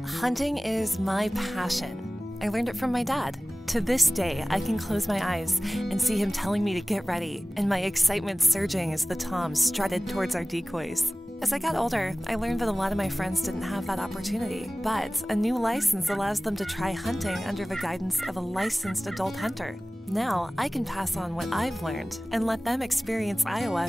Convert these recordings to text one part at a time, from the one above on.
Hunting is my passion. I learned it from my dad. To this day, I can close my eyes and see him telling me to get ready, and my excitement surging as the Tom strutted towards our decoys. As I got older, I learned that a lot of my friends didn't have that opportunity, but a new license allows them to try hunting under the guidance of a licensed adult hunter. Now, I can pass on what I've learned and let them experience Iowa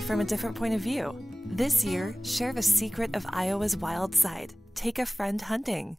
from a different point of view. This year, share the secret of Iowa's wild side. Take a friend hunting.